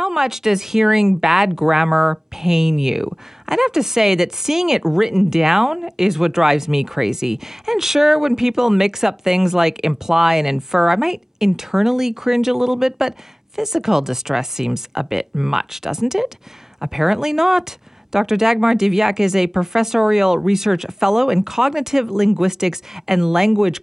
How much does hearing bad grammar pain you? I'd have to say that seeing it written down is what drives me crazy. And sure, when people mix up things like imply and infer, I might internally cringe a little bit, but physical distress seems a bit much, doesn't it? Apparently not. Dr. Dagmar Divjak is a professorial research fellow in cognitive linguistics and language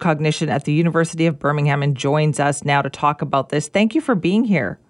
cognition at the University of Birmingham and joins us now to talk about this. Thank you for being here.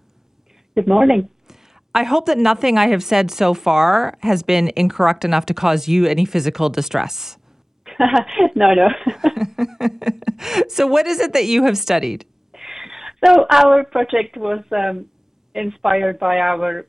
Good morning. I hope that nothing I have said so far has been incorrect enough to cause you any physical distress. no, no. so, what is it that you have studied? So, our project was um, inspired by our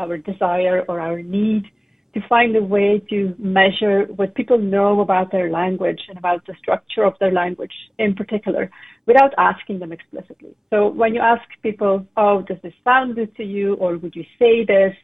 our desire or our need to find a way to measure what people know about their language and about the structure of their language in particular without asking them explicitly. So when you ask people, oh, does this sound good to you or would you say this,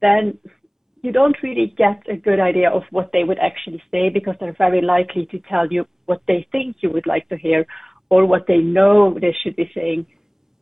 then you don't really get a good idea of what they would actually say because they're very likely to tell you what they think you would like to hear or what they know they should be saying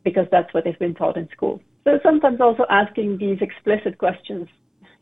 because that's what they've been taught in school. So sometimes also asking these explicit questions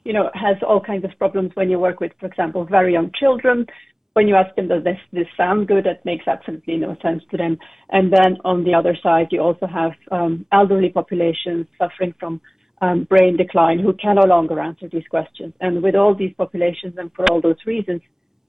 you know, has all kinds of problems when you work with, for example, very young children. When you ask them, does this, this sound good? That makes absolutely no sense to them. And then on the other side, you also have um, elderly populations suffering from um, brain decline who can no longer answer these questions. And with all these populations and for all those reasons,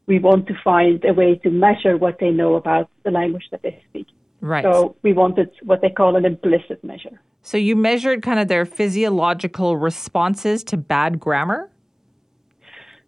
we want to find a way to measure what they know about the language that they speak. Right. So we wanted what they call an implicit measure. So you measured kind of their physiological responses to bad grammar?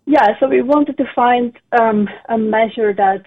Yeah, so we wanted to find um, a measure that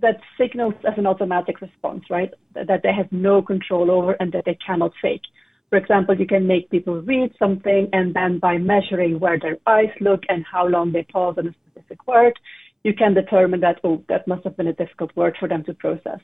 that signals as an automatic response, right? That they have no control over and that they cannot fake. For example, you can make people read something and then by measuring where their eyes look and how long they pause on a specific word, you can determine that, oh, that must have been a difficult word for them to process.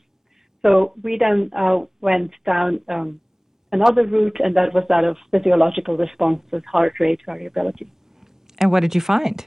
So we then uh, went down um, another route, and that was that of physiological responses, heart rate variability. And what did you find?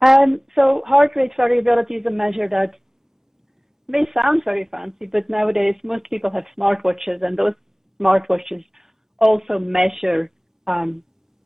Um, so heart rate variability is a measure that may sound very fancy, but nowadays most people have smartwatches, and those smartwatches also measure um,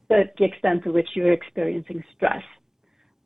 the, the extent to which you're experiencing stress.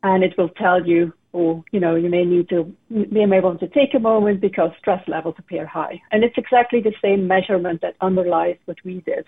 And it will tell you or you know you may need to you may want to take a moment because stress levels appear high. And it's exactly the same measurement that underlies what we did.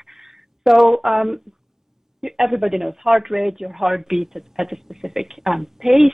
So um, everybody knows heart rate your heart beats at, at a specific um, pace.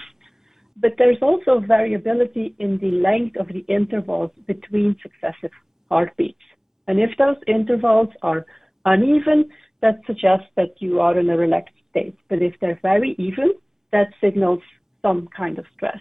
But there's also variability in the length of the intervals between successive heartbeats. And if those intervals are uneven that suggests that you are in a relaxed state. But if they're very even that signals some kind of stress.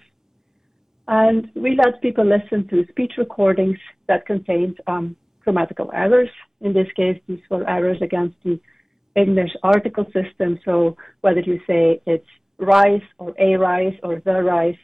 And we let people listen to speech recordings that contained um, grammatical errors. In this case, these were errors against the English article system. So whether you say it's rice or a rice or the rice.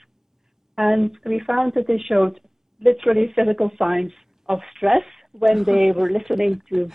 And we found that they showed literally physical signs of stress when they were listening to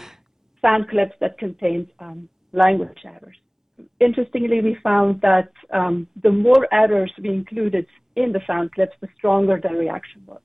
sound clips that contained um, language errors interestingly, we found that um, the more errors we included in the sound clips, the stronger the reaction was.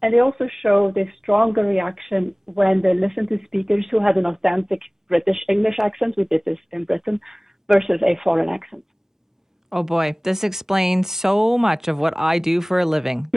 And they also showed a stronger reaction when they listened to speakers who had an authentic British English accent. We did this in Britain versus a foreign accent. Oh boy, this explains so much of what I do for a living,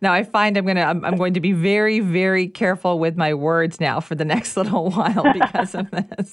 now I find I'm gonna I'm, I'm, going to be very very careful with my words now for the next little while because of this.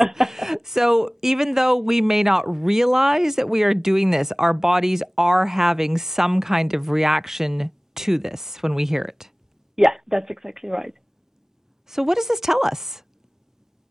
so even though we may not realize that we are doing this, our bodies are having some kind of reaction to this when we hear it. Yeah, that's exactly right. So what does this tell us?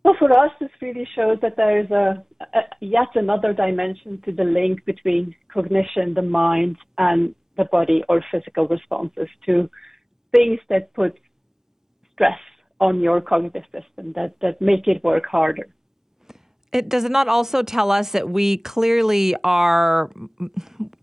Well, for us, this really shows that there is a, a, yet another dimension to the link between cognition, the mind, and the body or physical responses to things that put stress on your cognitive system that, that make it work harder. It does it not also tell us that we clearly are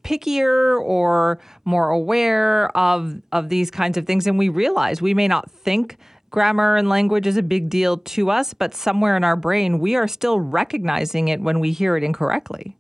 pickier or more aware of of these kinds of things and we realize we may not think grammar and language is a big deal to us, but somewhere in our brain we are still recognizing it when we hear it incorrectly.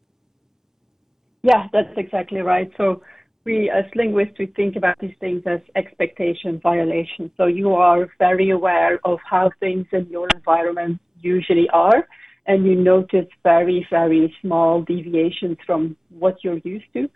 Yeah, that's exactly right. So we as linguists we think about these things as expectation violations. So you are very aware of how things in your environment usually are and you notice very, very small deviations from what you're used to.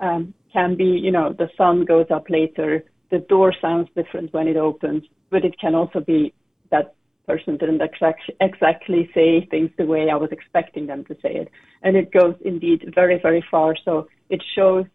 Um, can be, you know, the sun goes up later, the door sounds different when it opens, but it can also be that person didn't exact, exactly say things the way I was expecting them to say it. And it goes indeed very, very far. So it shows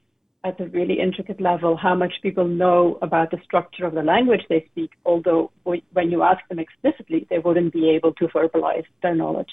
at a really intricate level how much people know about the structure of the language they speak, although when you ask them explicitly, they wouldn't be able to verbalize their knowledge.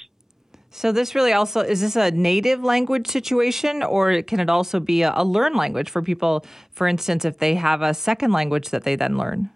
So this really also is this a native language situation, or can it also be a, a learned language for people? For instance, if they have a second language that they then learn.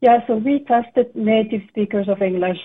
Yeah, so we tested native speakers of English,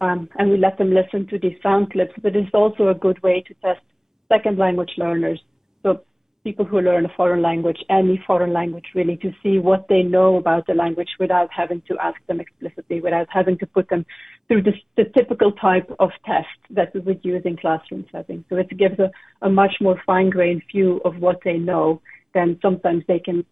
um, and we let them listen to these sound clips. But it's also a good way to test second language learners. So people who learn a foreign language, any foreign language really, to see what they know about the language without having to ask them explicitly, without having to put them through the, the typical type of test that we would use in classroom settings. So it gives a, a much more fine-grained view of what they know than sometimes they can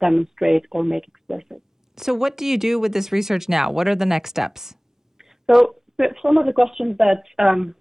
demonstrate or make explicit. So what do you do with this research now? What are the next steps? So some of the questions that um,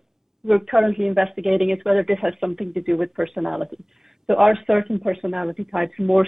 we're currently investigating is whether this has something to do with personality. So are certain personality types more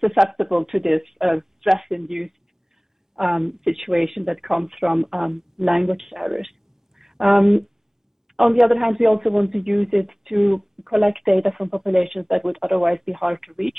susceptible to this uh, stress-induced um, situation that comes from um, language errors? Um, on the other hand, we also want to use it to collect data from populations that would otherwise be hard to reach.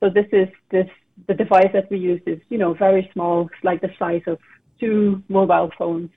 So this is this the device that we use is you know very small, like the size of two mobile phones,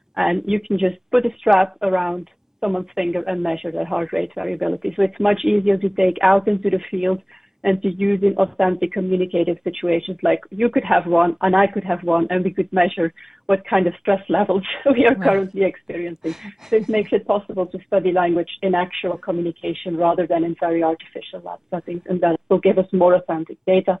and you can just put a strap around someone's finger and measure their heart rate variability. So it's much easier to take out into the field and to use in authentic communicative situations like you could have one and I could have one and we could measure what kind of stress levels we are right. currently experiencing. So it makes it possible to study language in actual communication rather than in very artificial lab settings and that will give us more authentic data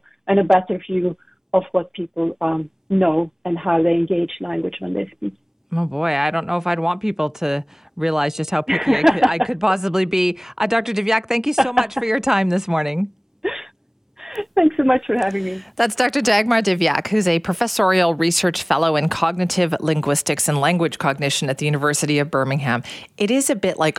and a better view of what people um, know and how they engage language when they speak. Oh boy, I don't know if I'd want people to realize just how picky I could, I could possibly be. Uh, Dr. Divjak, thank you so much for your time this morning. Thanks so much for having me. That's Dr. Dagmar Divjak, who's a professorial research fellow in cognitive linguistics and language cognition at the University of Birmingham. It is a bit like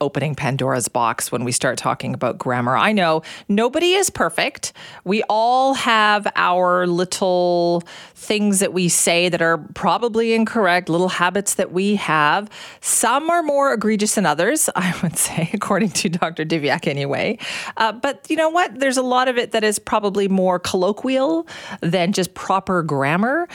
opening Pandora's box when we start talking about grammar. I know nobody is perfect. We all have our little things that we say that are probably incorrect, little habits that we have. Some are more egregious than others, I would say, according to Dr. Divjak anyway. Uh, but you know what? There's a lot of it that is probably more colloquial than just proper grammar.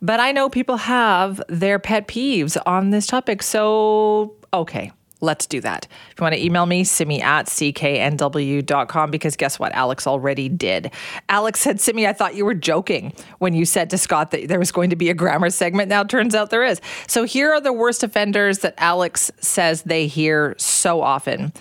But I know people have their pet peeves on this topic. So, okay. Let's do that. If you want to email me, simi at cknw.com because guess what? Alex already did. Alex said, Simi, I thought you were joking when you said to Scott that there was going to be a grammar segment. Now turns out there is. So here are the worst offenders that Alex says they hear so often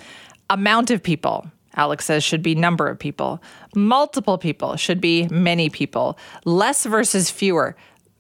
amount of people. Alex says should be number of people. Multiple people should be many people. Less versus fewer.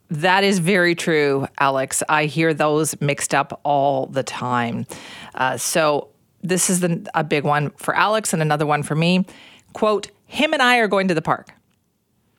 That is very true, Alex. I hear those mixed up all the time. Uh, so this is the, a big one for Alex and another one for me. Quote, him and I are going to the park.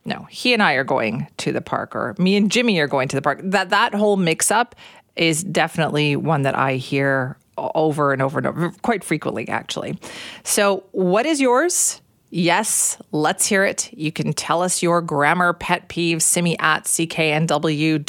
No, he and I are going to the park, or me and Jimmy are going to the park. That that whole mix up is definitely one that I hear over and over and over, quite frequently, actually. So, what is yours? Yes, let's hear it. You can tell us your grammar pet peeve, simi at cknw.com.